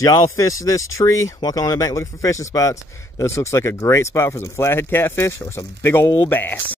Y'all fish this tree, Walking along the bank looking for fishing spots. This looks like a great spot for some flathead catfish or some big old bass.